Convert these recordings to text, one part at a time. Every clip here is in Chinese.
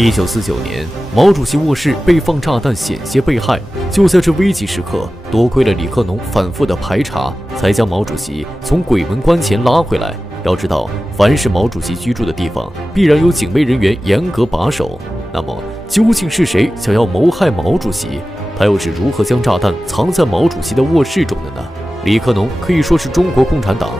一九四九年，毛主席卧室被放炸弹，险些被害。就在这危急时刻，多亏了李克农反复的排查，才将毛主席从鬼门关前拉回来。要知道，凡是毛主席居住的地方，必然有警卫人员严格把守。那么，究竟是谁想要谋害毛主席？他又是如何将炸弹藏在毛主席的卧室中的呢？李克农可以说是中国共产党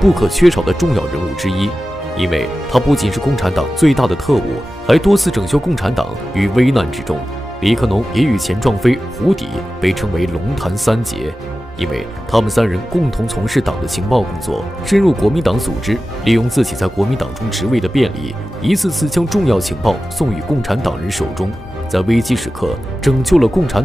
不可缺少的重要人物之一。因为他不仅是共产党最大的特务，还多次拯救共产党于危难之中。李克农也与钱壮飞、胡迪被称为“龙潭三杰”，因为他们三人共同从事党的情报工作，深入国民党组织，利用自己在国民党中职位的便利，一次次将重要情报送与共产党人手中，在危机时刻拯救了共产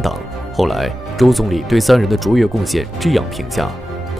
党。后来，周总理对三人的卓越贡献这样评价：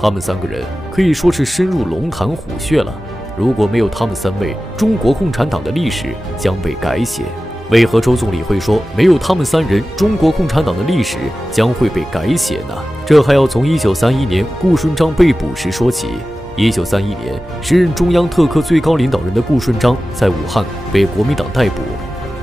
他们三个人可以说是深入龙潭虎穴了。如果没有他们三位，中国共产党的历史将被改写。为何周总理会说没有他们三人，中国共产党的历史将会被改写呢？这还要从一九三一年顾顺章被捕时说起。一九三一年，时任中央特科最高领导人的顾顺章在武汉被国民党逮捕，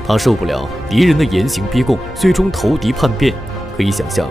他受不了敌人的严刑逼供，最终投敌叛变。可以想象，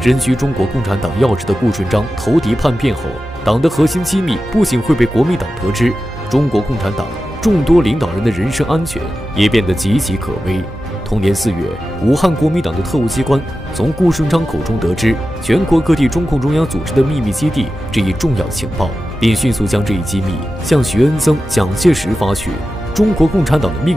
身居中国共产党要职的顾顺章投敌叛变后。党的核心机密不仅会被国民党得知，中国共产党众多领导人的人身安全也变得岌岌可危。同年四月，武汉国民党的特务机关从顾顺章口中得知全国各地中共中央组织的秘密基地这一重要情报，并迅速将这一机密向徐恩曾、蒋介石发去。中国共产党的命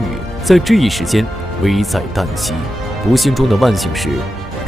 运在这一时间危在旦夕。不幸中的万幸是。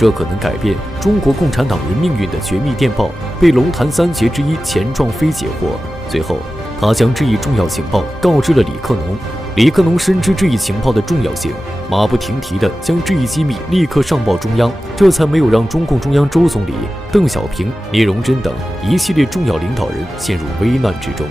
这可能改变中国共产党人命运的绝密电报被龙潭三杰之一钱壮飞截获。最后，他将这一重要情报告知了李克农。李克农深知这一情报的重要性，马不停蹄地将这一机密立刻上报中央，这才没有让中共中央周总理、邓小平、聂荣臻等一系列重要领导人陷入危难之中。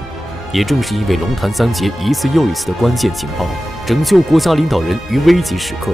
也正是因为龙潭三杰一次又一次的关键情报，拯救国家领导人于危急时刻。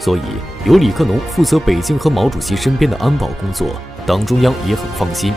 所以，由李克农负责北京和毛主席身边的安保工作，党中央也很放心。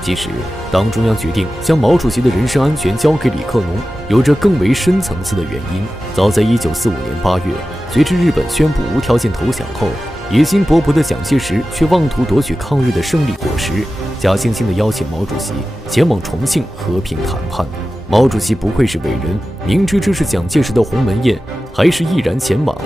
其实，党中央决定将毛主席的人身安全交给李克农，有着更为深层次的原因。早在1945年8月，随着日本宣布无条件投降后，野心勃勃的蒋介石却妄图夺取抗日的胜利果实，假惺惺地邀请毛主席前往重庆和平谈判。毛主席不愧是伟人，明知这是蒋介石的鸿门宴，还是毅然前往。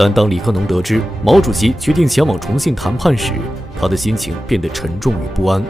但当李克农得知毛主席决定前往重庆谈判时，他的心情变得沉重与不安，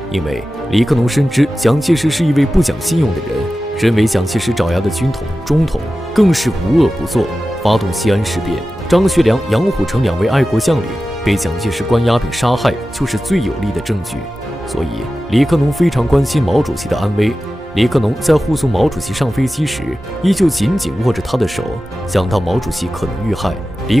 因为李克农深知蒋介石是一位不讲信用的人，身为蒋介石爪牙的军统、中统更是无恶不作。发动西安事变，张学良、杨虎城两位爱国将领被蒋介石关押并杀害，就是最有力的证据。所以，李克农非常关心毛主席的安危。李克农在护送毛主席上飞机时，依旧紧紧握着他的手。想到毛主席可能遇害，李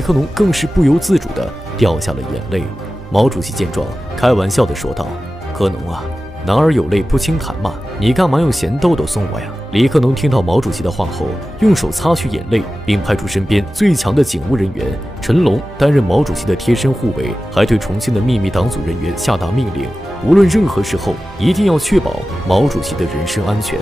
克农更是不由自主地掉下了眼泪。毛主席见状，开玩笑地说道：“克农啊。”男儿有泪不轻弹嘛，你干嘛用咸豆豆送我呀？李克农听到毛主席的话后，用手擦去眼泪，并派出身边最强的警务人员陈龙担任毛主席的贴身护卫，还对重庆的秘密党组人员下达命令：无论任何时候，一定要确保毛主席的人身安全。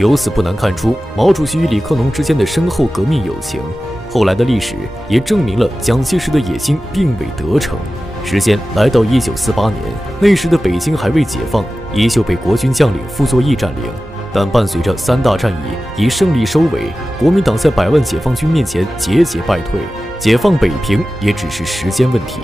由此不难看出，毛主席与李克农之间的深厚革命友情。后来的历史也证明了蒋介石的野心并未得逞。时间来到一九四八年，那时的北京还未解放，依旧被国军将领傅作义占领。但伴随着三大战役以胜利收尾，国民党在百万解放军面前节节败退，解放北平也只是时间问题。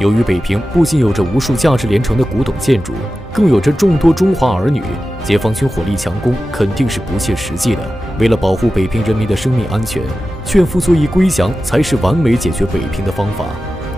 由于北平不仅有着无数价值连城的古董建筑，更有着众多中华儿女，解放军火力强攻肯定是不切实际的。为了保护北平人民的生命安全，劝傅作义归降才是完美解决北平的方法。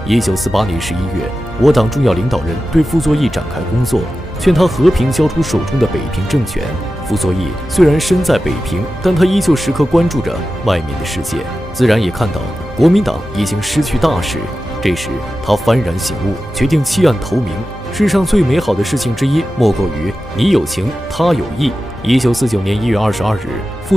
一九四八年十一月，我党重要领导人对傅作义展开工作，劝他和平交出手中的北平政权。傅作义虽然身在北平，但他依旧时刻关注着外面的世界，自然也看到国民党已经失去大势。这时，他幡然醒悟，决定弃暗投明。世上最美好的事情之一，莫过于你有情，他有义。一九四九年一月二十二日，傅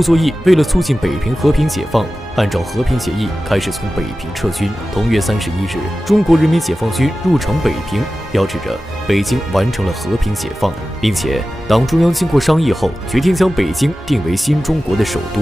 作义为了促进北平和平解放，按照和平协议开始从北平撤军。同月三十一日，中国人民解放军入城北平，标志着北京完成了和平解放，并且党中央经过商议后，决定将北京定为新中国的首都。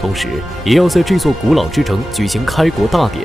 同时也要在这座古老之城举行开国大典。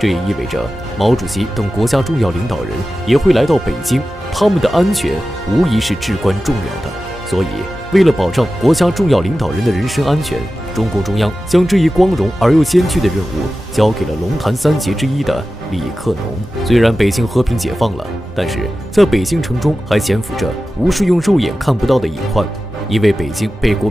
这也意味着毛主席等国家重要领导人也会来到北京，他们的安全无疑是至关重要的。所以，为了保障国家重要领导人的人身安全，中共中央将这一光荣而又艰巨的任务交给了龙潭三杰之一的李克农。虽然北京和平解放了，但是在北京城中还潜伏着无数用肉眼看不到的隐患。因为北京被国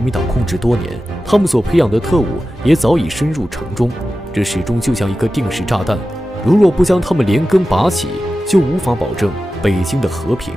民党控制多年，他们所培养的特务也早已深入城中。这始终就像一颗定时炸弹，如若不将他们连根拔起，就无法保证北京的和平。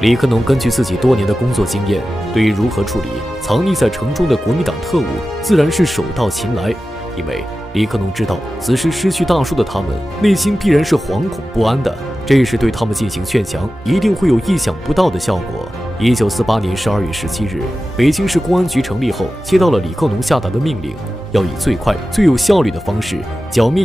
李克农根据自己多年的工作经验，对于如何处理藏匿在城中的国民党特务，自然是手到擒来。因为李克农知道，此时失去大树的他们，内心必然是惶恐不安的。这时对他们进行劝降，一定会有意想不到的效果。一九四八年十二月十七日，北京市公安局成立后，接到了李克农下达的命令，要以最快、最有效率的方式剿灭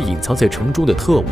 隐藏在城中的特务，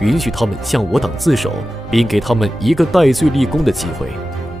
允许他们向我党自首，并给他们一个戴罪立功的机会。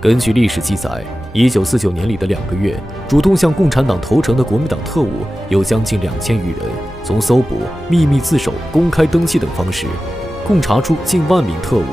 根据历史记载，一九四九年里的两个月，主动向共产党投诚的国民党特务有将近两千余人，从搜捕、秘密自首、公开登记等方式，共查出近万名特务。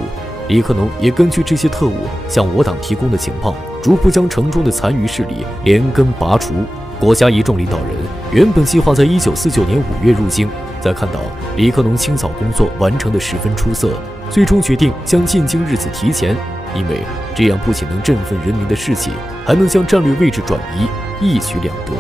李克农也根据这些特务向我党提供的情报，逐步将城中的残余势力连根拔除。国家一众领导人原本计划在一九四九年五月入京，在看到李克农清扫工作完成的十分出色，最终决定将进京日子提前，因为这样不仅能振奋人民的士气，还能将战略位置转移，一举两得。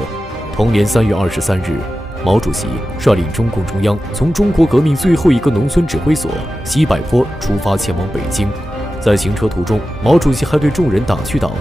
同年三月二十三日。毛主席率领中共中央从中国革命最后一个农村指挥所西柏坡出发前往北京，在行车途中，毛主席还对众人打趣道：“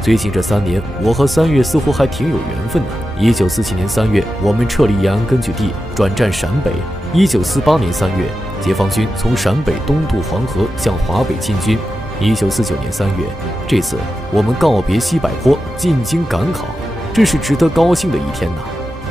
最近这三年，我和三月似乎还挺有缘分的。一九四七年三月，我们撤离延安根据地，转战陕北；一九四八年三月，解放军从陕北东渡黄河，向华北进军；一九四九年三月，这次我们告别西柏坡，进京赶考，这是值得高兴的一天呐。”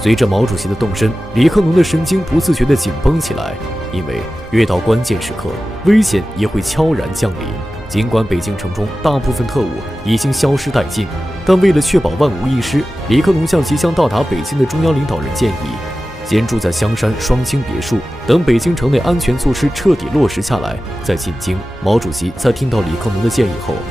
随着毛主席的动身，李克农的神经不自觉地紧绷起来，因为越到关键时刻，危险也会悄然降临。尽管北京城中大部分特务已经消失殆尽，但为了确保万无一失，李克农向即将到达北京的中央领导人建议。先住在香山双清别墅，等北京城内安全措施彻底落实下来再进京。毛主席在听到李克农的建议后，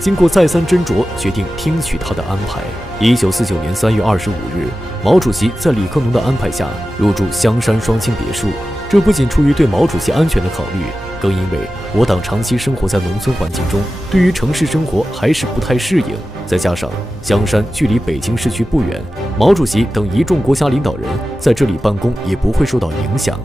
经过再三斟酌，决定听取他的安排。一九四九年三月二十五日，毛主席在李克农的安排下入住香山双清别墅。这不仅出于对毛主席安全的考虑，都因为我党长期生活在农村环境中，对于城市生活还是不太适应。再加上香山距离北京市区不远，毛主席等一众国家领导人在这里办公也不会受到影响。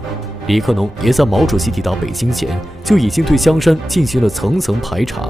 李克农也在毛主席抵达北京前就已经对香山进行了层层排查，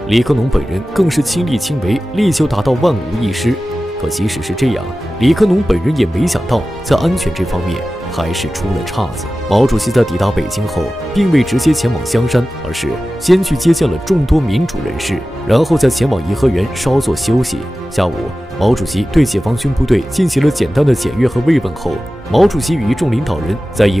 李克农本人更是亲力亲为，力求达到万无一失。可即使是这样，李克农本人也没想到，在安全这方面还是出了岔子。毛主席在抵达北京后，并未直接前往香山，而是先去接见了众多民主人士，然后再前往颐和园稍作休息。下午，毛主席对解放军部队进行了简单的检阅和慰问后，毛主席与一众领导人在颐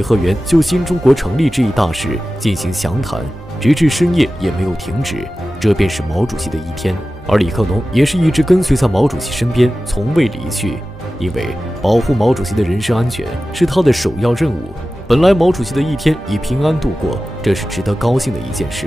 和园就新中国成立这一大事进行详谈，直至深夜也没有停止。这便是毛主席的一天。而李克农也是一直跟随在毛主席身边，从未离去，因为保护毛主席的人身安全是他的首要任务。本来毛主席的一天已平安度过，这是值得高兴的一件事，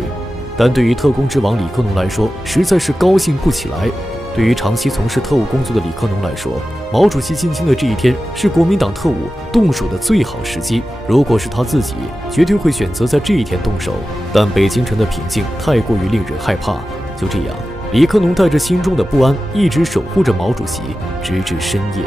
但对于特工之王李克农来说，实在是高兴不起来。对于长期从事特务工作的李克农来说，毛主席进京的这一天是国民党特务动手的最好时机。如果是他自己，绝对会选择在这一天动手。但北京城的平静太过于令人害怕，就这样。李克农带着心中的不安，一直守护着毛主席，直至深夜。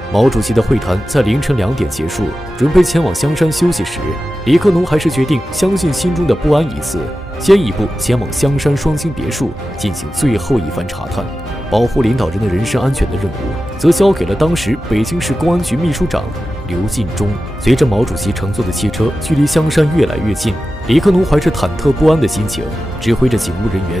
毛主席的会谈在凌晨两点结束，准备前往香山休息时，李克农还是决定相信心中的不安一次，先一步前往香山双清别墅进行最后一番查探。保护领导人的人身安全的任务，则交给了当时北京市公安局秘书长刘进忠。随着毛主席乘坐的汽车距离香山越来越近，李克农怀着忐忑不安的心情，指挥着警务人员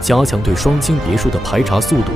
加强对双清别墅的排查速度。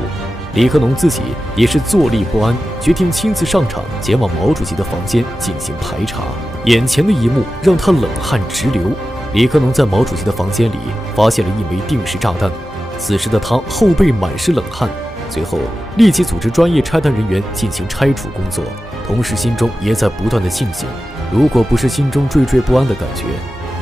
李克农自己也是坐立不安，决定亲自上场，前往毛主席的房间进行排查。眼前的一幕让他冷汗直流。李克农在毛主席的房间里发现了一枚定时炸弹，此时的他后背满是冷汗。随后立即组织专业拆弹人员进行拆除工作，同时心中也在不断的庆幸，如果不是心中惴惴不安的感觉，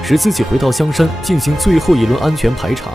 使自己回到香山进行最后一轮安全排查，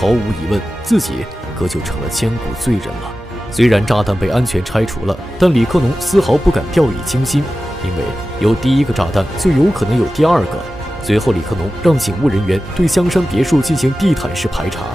毫无疑问，自己可就成了千古罪人了。虽然炸弹被安全拆除了，但李克农丝毫不敢掉以轻心，因为有第一个炸弹，就有可能有第二个。随后，李克农让警务人员对香山别墅进行地毯式排查。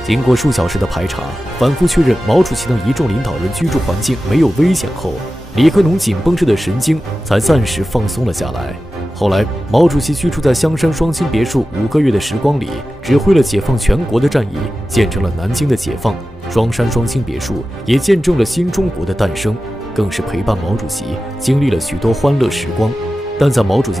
经过数小时的排查，反复确认毛主席等一众领导人居住环境没有危险后，李克农紧绷着的神经才暂时放松了下来。后来，毛主席居住在香山双清别墅五个月的时光里，指挥了解放全国的战役，见证了南京的解放。双山双清别墅也见证了新中国的诞生，更是陪伴毛主席经历了许多欢乐时光。但在毛主席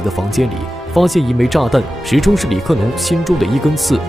的房间里发现一枚炸弹，始终是李克农心中的一根刺，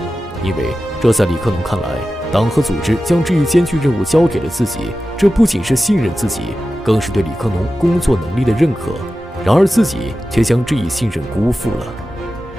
因为这在李克农看来，党和组织将这一艰巨任务交给了自己，这不仅是信任自己，更是对李克农工作能力的认可。然而自己却将这一信任辜负了。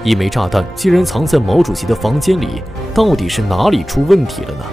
一枚炸弹竟然藏在毛主席的房间里，到底是哪里出问题了呢？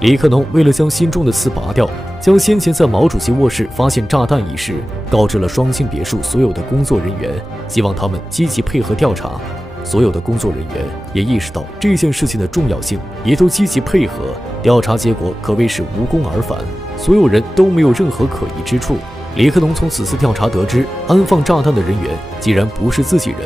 李克农为了将心中的刺拔掉，将先前在毛主席卧室发现炸弹一事告知了双星别墅所有的工作人员，希望他们积极配合调查。所有的工作人员也意识到这件事情的重要性，也都积极配合调查。结果可谓是无功而返，所有人都没有任何可疑之处。李克农从此次调查得知，安放炸弹的人员既然不是自己人，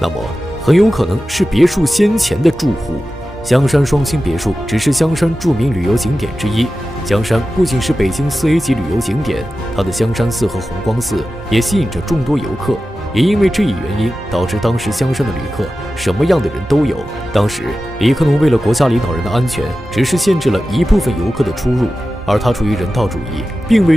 那么很有可能是别墅先前的住户。香山双星别墅只是香山著名旅游景点之一。香山不仅是北京四 A 级旅游景点，它的香山寺和红光寺也吸引着众多游客。也因为这一原因，导致当时香山的旅客什么样的人都有。当时李克农为了国家领导人的安全，只是限制了一部分游客的出入，而他出于人道主义，并未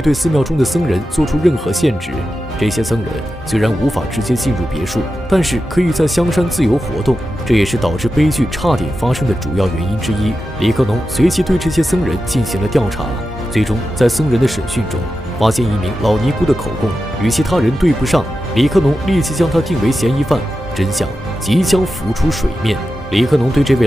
对寺庙中的僧人做出任何限制。这些僧人虽然无法直接进入别墅，但是可以在香山自由活动，这也是导致悲剧差点发生的主要原因之一。李克农随即对这些僧人进行了调查，最终在僧人的审讯中，发现一名老尼姑的口供与其他人对不上。李克农立即将他定为嫌疑犯，真相即将浮出水面。李克农对这位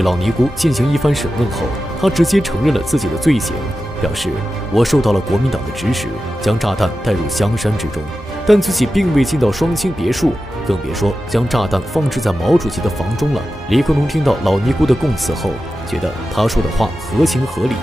老尼姑进行一番审问后，他直接承认了自己的罪行，表示我受到了国民党的指使，将炸弹带入香山之中。但自己并未进到双清别墅，更别说将炸弹放置在毛主席的房中了。李克农听到老尼姑的供词后，觉得他说的话合情合理，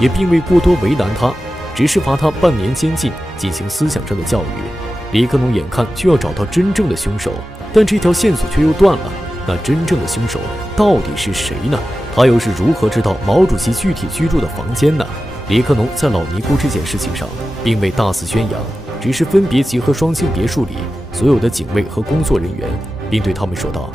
也并未过多为难他，只是罚他半年监禁，进行思想上的教育。李克农眼看就要找到真正的凶手，但这条线索却又断了。那真正的凶手到底是谁呢？他又是如何知道毛主席具体居住的房间呢？李克农在老尼姑这件事情上，并未大肆宣扬。只是分别集合双星别墅里所有的警卫和工作人员，并对他们说道：“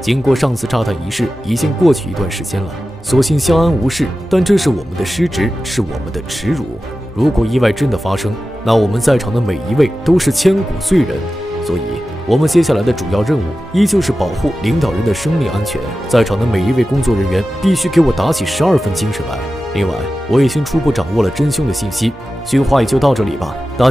经过上次炸弹仪式已经过去一段时间了，所幸相安无事。但这是我们的失职，是我们的耻辱。如果意外真的发生，那我们在场的每一位都是千古罪人。所以，我们接下来的主要任务依旧是保护领导人的生命安全。在场的每一位工作人员必须给我打起十二分精神来。”另外，我已经初步掌握了真凶的信息，训话也就到这里吧。大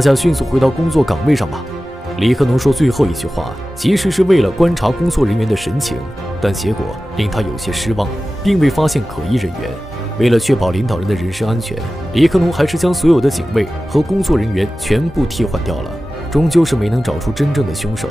家迅速回到工作岗位上吧。李克农说最后一句话，其实是为了观察工作人员的神情，但结果令他有些失望，并未发现可疑人员。为了确保领导人的人身安全，李克农还是将所有的警卫和工作人员全部替换掉了，终究是没能找出真正的凶手，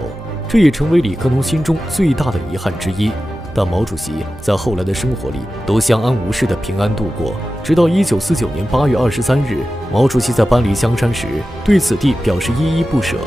这也成为李克农心中最大的遗憾之一。但毛主席在后来的生活里都相安无事的平安度过，直到一九四九年八月二十三日，毛主席在搬离香山时，对此地表示依依不舍。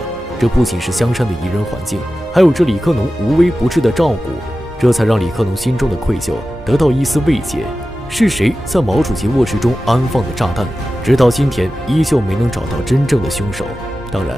这不仅是香山的宜人环境，还有这李克农无微不至的照顾，这才让李克农心中的愧疚得到一丝慰藉。是谁在毛主席卧室中安放的炸弹？直到今天依旧没能找到真正的凶手。当然。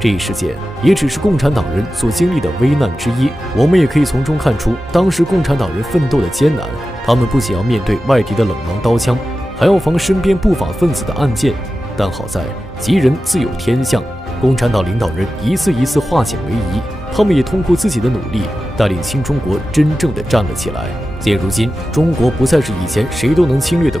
这一事件也只是共产党人所经历的危难之一，我们也可以从中看出当时共产党人奋斗的艰难。他们不仅要面对外敌的冷芒刀枪，还要防身边不法分子的暗箭。但好在吉人自有天相，共产党领导人一次一次化险为夷，他们也通过自己的努力，带领新中国真正的站了起来。现如今，中国不再是以前谁都能侵略的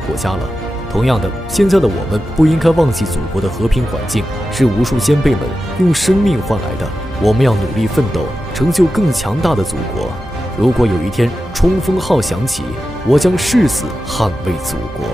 国家了。同样的，现在的我们不应该忘记祖国的和平环境是无数先辈们用生命换来的。我们要努力奋斗，成就更强大的祖国。如果有一天冲锋号响起，我将誓死捍卫祖国。